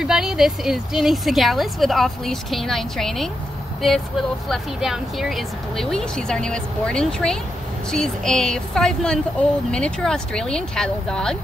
everybody, this is Ginny Segalis with Off Leash Canine Training. This little fluffy down here is Bluey. She's our newest board and train. She's a five month old miniature Australian cattle dog,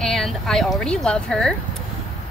and I already love her.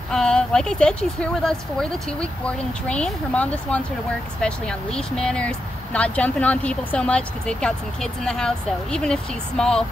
Uh, like I said, she's here with us for the two week board and train. Her mom just wants her to work, especially on leash manners, not jumping on people so much because they've got some kids in the house. So even if she's small,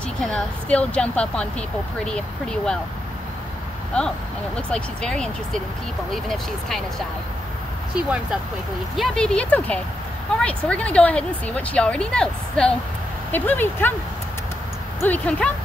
she can uh, still jump up on people pretty, pretty well. Oh, and it looks like she's very interested in people, even if she's kind of shy. She warms up quickly. Yeah, baby, it's okay. All right, so we're gonna go ahead and see what she already knows. So, hey, Bluey, come. Bluey, come, come.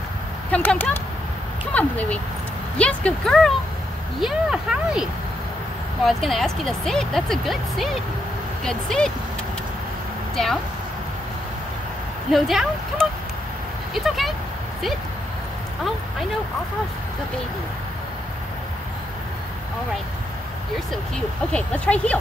Come, come, come. Come on, Bluey. Yes, good girl. Yeah, hi. Well, I was gonna ask you to sit. That's a good sit. Good sit. Down. No down? Come on. It's okay. Sit. Oh, I know. Off, off. The baby. All right. You're so cute. Okay, let's try heel.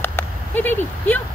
Hey, baby, heel.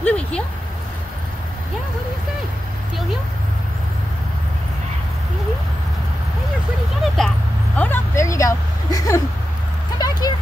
Bluey, heel. Yeah, what do you say? Heel, heel? Heel, heel? Hey, you're pretty good at that. Oh, no, there you go. Come back here.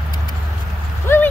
Bluey.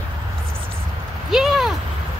Yeah.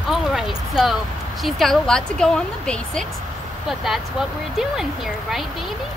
All right, so she's got a lot to go on the basics, but that's what we're doing here, right, baby?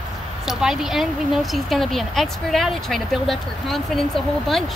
So by the end, we know she's going to be an expert at it, trying to build up her confidence a whole bunch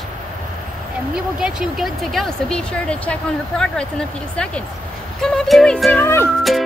and we will get you good to go. So be sure to check on her progress in a few seconds. Come on, Beauty, say hi!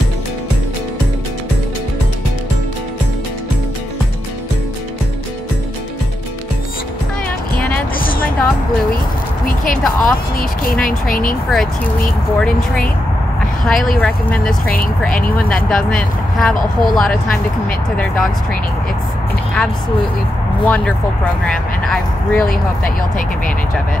Came to Off Leash Canine Training for a two week board and train. I highly recommend this training for anyone that doesn't have a whole lot of time to commit to their dog's training. It's an absolutely wonderful program, and I really hope that you'll take advantage of it.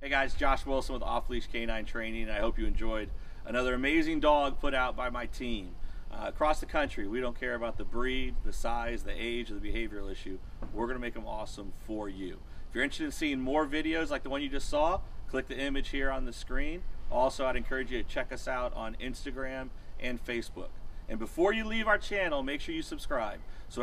Hey guys, Josh Wilson with Off Leash Canine Training. I hope you enjoyed another amazing dog put out by my team. Uh, across the country, we don't care about the breed, the size, the age, or the behavioral issue. We're going to make them awesome for you. If you're interested in seeing more videos like the one you just saw, click the image here on the screen. Also, I'd encourage you to check us out on Instagram and Facebook. And before you leave our channel, make sure you subscribe. So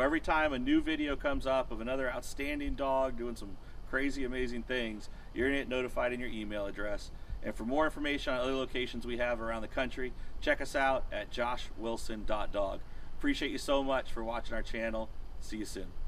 every time a new video comes up of another outstanding dog doing some crazy, amazing things, you're going to get notified in your email address. And for more information on other locations we have around the country, check us out at joshwilson.dog. Appreciate you so much for watching our channel. See you soon.